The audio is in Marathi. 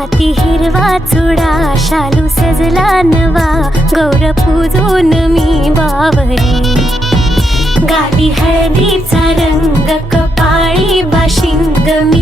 हाती हिरवा चुडा शालू सजला नवा. गौर पूजून मी बावरी. गाडी हळदीचा रंग कपाळी बाशिंग मी.